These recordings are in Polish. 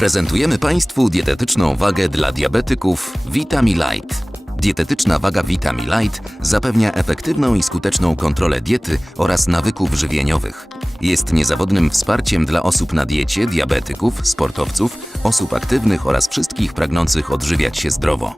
Prezentujemy Państwu dietetyczną wagę dla diabetyków Vitamilite. Dietetyczna waga Vitamilite zapewnia efektywną i skuteczną kontrolę diety oraz nawyków żywieniowych. Jest niezawodnym wsparciem dla osób na diecie, diabetyków, sportowców, osób aktywnych oraz wszystkich pragnących odżywiać się zdrowo.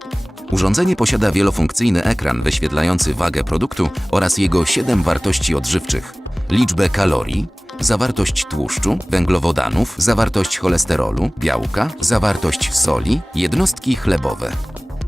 Urządzenie posiada wielofunkcyjny ekran wyświetlający wagę produktu oraz jego 7 wartości odżywczych. Liczbę kalorii, zawartość tłuszczu, węglowodanów, zawartość cholesterolu, białka, zawartość soli, jednostki chlebowe.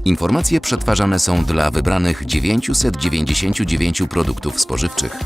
Informacje przetwarzane są dla wybranych 999 produktów spożywczych.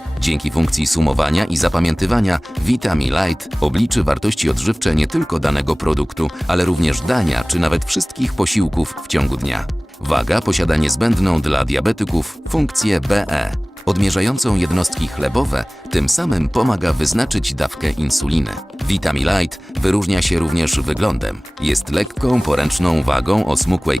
Dzięki funkcji sumowania i zapamiętywania Vitamilite obliczy wartości odżywcze nie tylko danego produktu, ale również dania czy nawet wszystkich posiłków w ciągu dnia. Waga posiada niezbędną dla diabetyków funkcję BE, odmierzającą jednostki chlebowe, tym samym pomaga wyznaczyć dawkę insuliny. Vitamilite wyróżnia się również wyglądem. Jest lekką, poręczną wagą o smukłej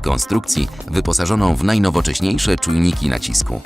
konstrukcji, wyposażoną w najnowocześniejsze czujniki nacisku.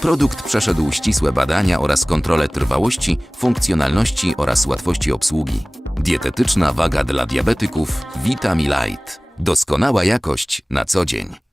Produkt przeszedł ścisłe badania oraz kontrolę trwałości, funkcjonalności oraz łatwości obsługi. Dietetyczna waga dla diabetyków Vitamilite. Doskonała jakość na co dzień.